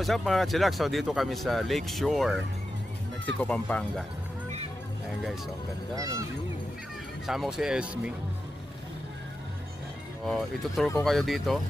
what's up mga chillax? So dito kami sa Lake Shore, Mexico, Pampanga. Ayan guys, so ganda ng view. Sama ko si Esme. So, itutour ko kayo dito.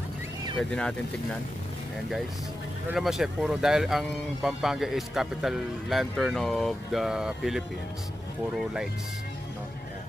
Pwede natin tignan. Ayan guys. Ano naman siya, puro dahil ang Pampanga is capital lantern of the Philippines. Puro lights. No? Ayan.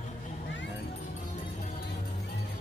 Ayan.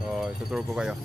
So, itutour ko kayo.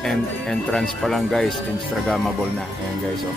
And entrance pa lang guys, Instagrammable na. Ayan guys, oh.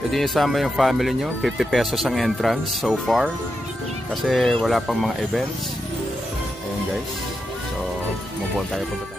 Pwede nyo sama yung family nyo, 50 pesos ang entrance so far. Kasi wala pang mga events. Ayan guys. So, move tayo punta tayo.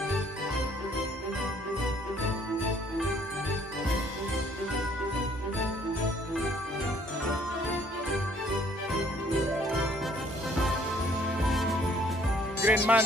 Green man,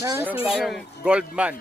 Meron silver. tayong Goldman.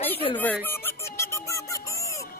Ay, silver.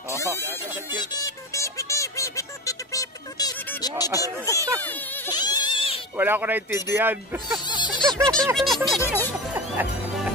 Oh. Wala ko naintindihan.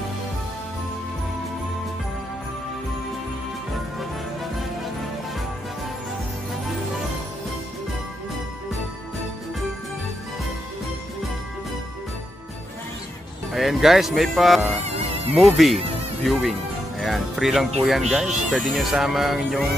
Ayan guys, may pa uh, movie viewing. Ayan, free lang po yan guys. Pwede nyo sama ang inyong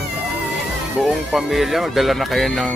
buong pamilya. Magdala na kayo ng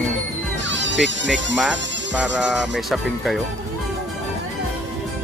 picnic mat para may sapin kayo.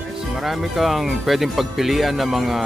Guys, marami kang pwedeng pagpilian ng mga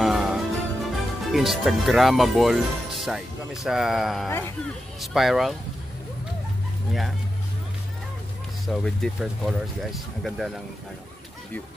Instagrammable site. Kami sa Spiral. Yeah. So with different colors guys. Ang ganda ng ano, view.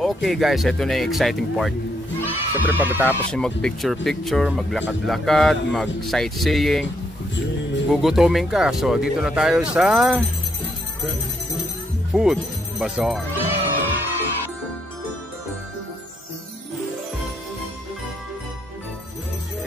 Okay guys, ito na yung exciting part. Siyempre pagkatapos yung mag-picture-picture, maglakad-lakad, mag-sightseeing, gugutomin ka. So dito na tayo sa Food Bazaar.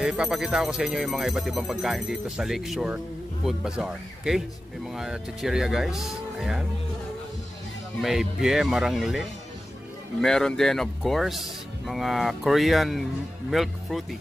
Eh, papakita ko sa inyo yung mga iba't ibang pagkain dito sa Lakeshore Food Bazaar. Okay? May mga chichirya guys. Ayan. May bie marangle. Meron din of course mga Korean milk fruity.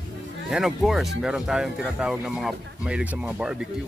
Yan of course, meron tayong tinatawag ng mga mahilig sa mga barbecue.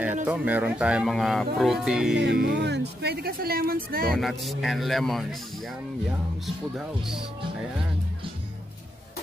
Eto, meron tayong mga fruity Lemons. Pwede ka sa lemons din. donuts and lemons. Yum, yums, food house. Ayan.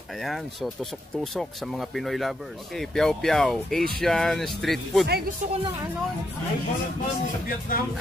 Ayan, so tusok-tusok sa mga Pinoy lovers. Okay, piao-piao, Asian street food. Ay, gusto ko ng ano.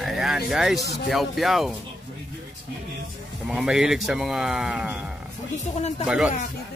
Ayan guys, piao-piao. Sa mga mahilig sa mga Gusto ko ng balot,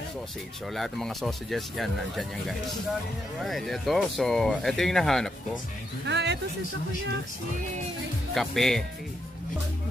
sausage. So lahat ng mga sausages yan, nandyan yan guys. Alright, ito. So, ito yung nahanap ko. Ha, eto si takoyaki. Kape.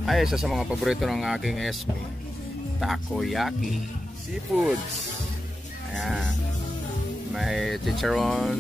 Ay, isa sa mga paborito ng aking Esme. Takoyaki. Seafoods. Ayan. May chicharon.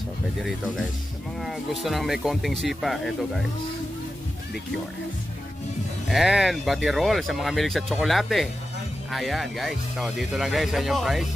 So, pwede rito guys. Sa mga gusto nang may konting sipa, ito guys. Liqueur. And batirol sa mga milig sa tsokolate. Ayan guys. So, dito lang guys sa inyong price.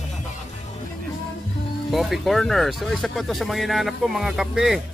Coffee corner. So, isa pa to sa mga hinahanap ko, mga kape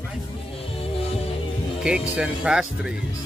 cakes and pastries.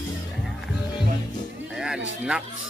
Ayan, Ayan snacks.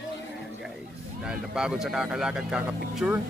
Ayan guys. Dahil napagod sa kakalakad, kakapicture,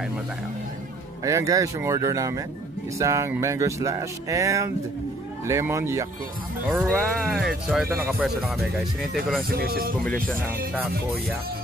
kain mo tayo. Ayan guys, yung order namin. Isang mango slash and lemon yakult. Alright! So ito, nakapwesto na kami guys. Sinintay ko lang si Mrs. Bumili siya ng takoyaki.